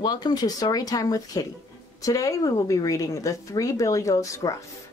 welcome to Storytime with Kitty. Today we will be reading The Three Billy Goats Gruff,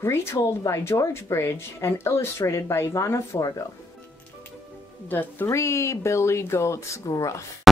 retold by George Bridge and illustrated by Ivana Forgo. The Three Billy Goats Gruff.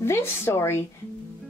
This story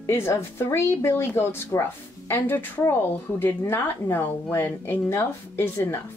is of three Billy Goats Gruff and a troll who did not know when enough is enough,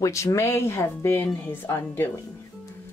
which may have been his undoing.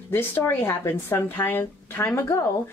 This story happened some time, time ago,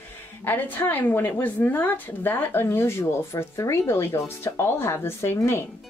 at a time when it was not that unusual for three Billy Goats to all have the same name.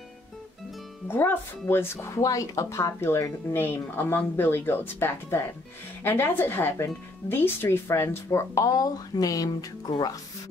Gruff was quite a popular name among billy goats back then, and as it happened, these three friends were all named Gruff.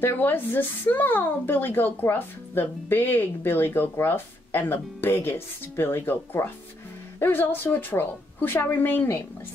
There was the small Billy Goat Gruff, the big Billy Goat Gruff, and the biggest Billy Goat Gruff. There was also a troll, who shall remain nameless.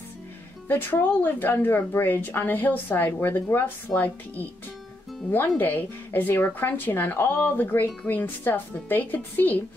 The troll lived under a bridge on a hillside where the Gruffs liked to eat. One day, as they were crunching on all the great green stuff that they could see,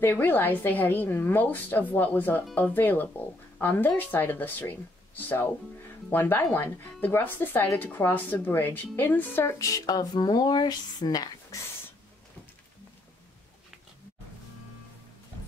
they realized they had eaten most of what was available on their side of the stream. So, one by one, the Gruffs decided to cross the bridge in search of more snacks.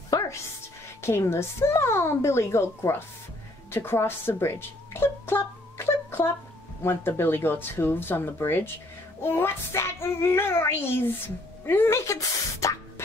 First came the small Billy Goat Gruff to cross the bridge. Clip clop, clip clop went the Billy Goat's hooves on the bridge. What's that noise? Make it stop,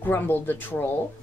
grumbled the troll.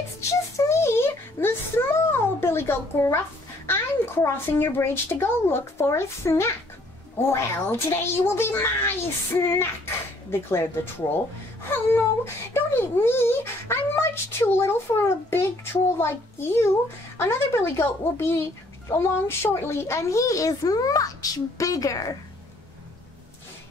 It's just me, the small Billy Goat Gruff. I'm crossing your bridge to go look for a snack. Well, today you will be my snack, declared the troll. Oh no, don't eat me. I'm much too little for a big troll like you. Another Billy Goat will be along shortly, and he is much bigger.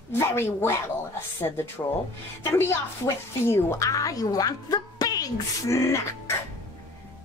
Very well, said the troll. Then be off with you. I want the big snack.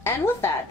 And with that,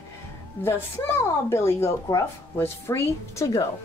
the small Billy Goat Gruff was free to go.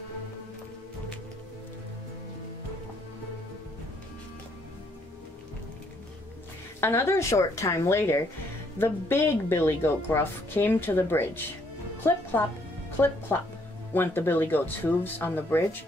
Another short time later, the big Billy Goat Gruff came to the bridge. Clip clop, clip clop went the Billy Goat's hooves on the bridge.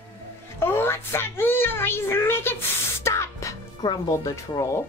What's that noise? Make it stop! grumbled the troll.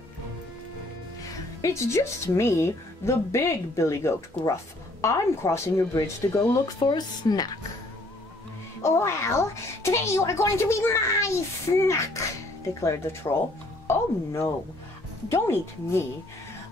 It's just me, the big Billy Goat Gruff. I'm crossing your bridge to go look for a snack. Well, today you are going to be my snack, declared the troll. Oh no, don't eat me.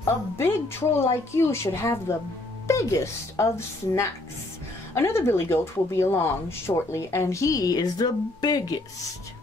A big troll like you should have the biggest of snacks. Another billy goat will be along shortly, and he is the biggest.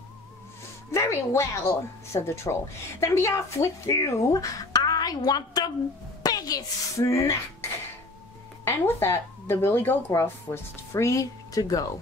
Very well, said the troll. Then be off with you. I want the biggest snack. And with that, the billy goat gruff was free to go.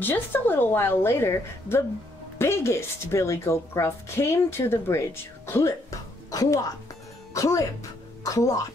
Just a little while later, the biggest Billy Goat Gruff came to the bridge. Clip, clop, clip, clop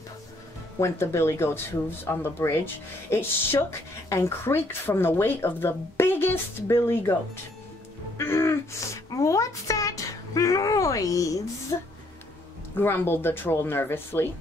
went the Billy Goat's hooves on the bridge. It shook and creaked from the weight of the biggest Billy Goat. What's that noise? grumbled the troll nervously.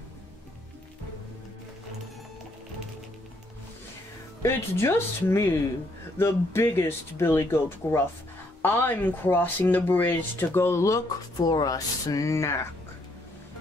It's just me, the biggest Billy Goat Gruff. I'm crossing the bridge to go look for a snack.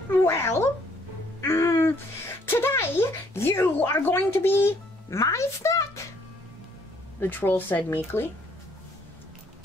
Well, mm, today you are going to be my snack, the troll said meekly.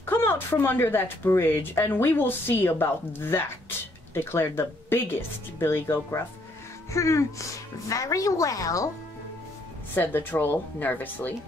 Come out from under that bridge and we will see about that, declared the biggest Billy Goat Gruff. Hmm, very well, said the troll nervously.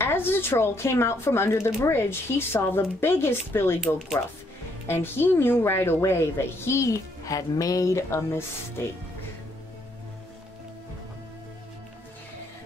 As the troll came out from under the bridge, he saw the biggest Billy Goat Gruff, and he knew right away that he had made a mistake.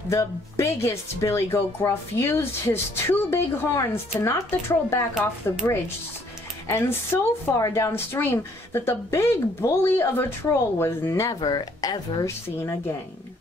The biggest Billy Goat Gruff used his two big horns to knock the troll back off the bridge, and so far downstream that the big bully of a troll was never ever seen again.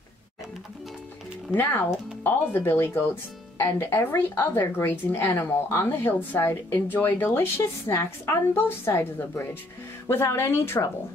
Now, all the billy goats and every other grazing animal on the hillside enjoy delicious snacks on both sides of the bridge without any trouble.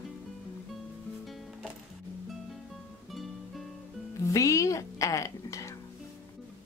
The end.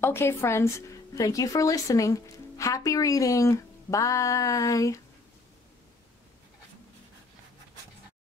Okay, friends, thank you for listening. Happy reading. Bye.